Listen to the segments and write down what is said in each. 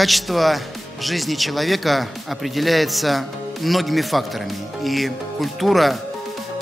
Качество жизни человека определяется многими факторами, и культура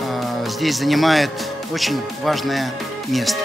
э, здесь занимает очень важное место.